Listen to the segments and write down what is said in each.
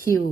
คิว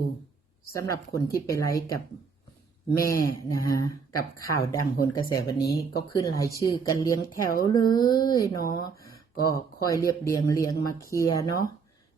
สำหรับคนที่ไปไลฟ์กับแม่นะคะกับข่าวดังคนกระแสวันนี้ก็ขึ้นรายชื่อกันเรียงแถวเลยเนาะก็ค่อยเรียบเรียงเรียงมาเคลียเนาะ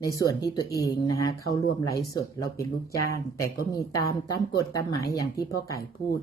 ในส่วนที่ตัวเองนะคะเข้าร่วมไลฟ์สดเราเป็นลูกจ้าง แต่ก็มีตามตามกฎตามหมายอย่างที่พ่อไก่พูด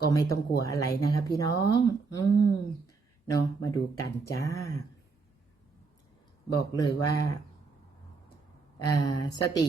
ก็ไม่ต้องกลัวอะไรนะคะพี่น้อง อืมเนาะมาดูกันจ้า บอกเลยว่าสติ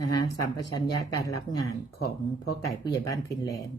นะคะสัมปชัญญะการรับงานของพ่อไก่ผู้ใหญ่บ้านฟินแลนด์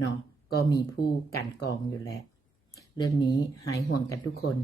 เนาะก็มีผู้กลันกรองอยู่แล้ว เรื่องนี้หายห่วงกันทุกคน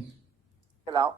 ให้แล้ว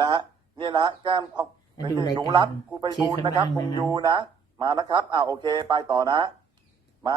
นะฮะเนี่ยนะแก้มเอามาดูรายการหนูรับครูไปชื่ดูอข้างนะครับล่างคงนะยูนะ มานะครับอ่าโอเค ไปต่อนะ มา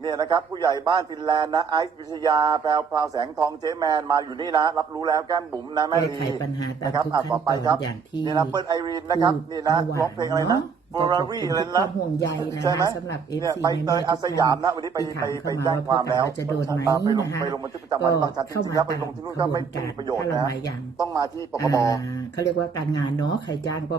เนี่ยนะครับผู้ใหญ่บ้านฟินแลนด์นะไอซ์วิทยาแพรวพราวแสงทองเจ๊แมนมาอยู่นี่นะ รับรู้แล้วแก้มบุ๋มนะแม่แก้ลีไขปัญหาตามนะครับทุกอะขั้นต่อไปตอนครับอย่างที่นี่นะเปิ้ลไอรีนนะครับพูดนี่นะเมื่อวาร้องเพลงอะไรนะเนาะเฟอร์รารี่อะไรขบคุณทุกควานะมห่วงใยนะใช่ไหมคะสำหรับเอฟเนี่ยซีใบเตยอาสยามนะวันนี้ไปไปไปแจ้งความแล้วจะโดนไหมไปลงนะคะไปลงบันทึกประจำวันบางชันจเข้าริงมาๆแล้วไปตามลงที่นู่นขก็บวไม่นมีการประโยชน์ถ้าเรานะมาอย่างต้องมาที่ปคบอ่าเขาเรียกว่าการงานเนาะใครจ้างก็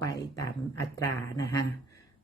ไปตามอัตรานะคะ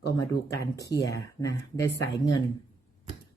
ก็มาดูการเคลียร์นะได้สายเงิน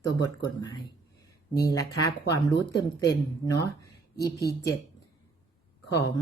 ตัวบทกฎหมาย นี่แหละค่ะความรู้เต็มๆเนาะ EP 7 ของ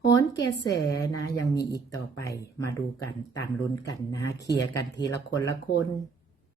โหนแกแสนะยังมีอีกต่อไปมาดูกันตามลุ้นกันนะเคลียร์กันทีละคนละคน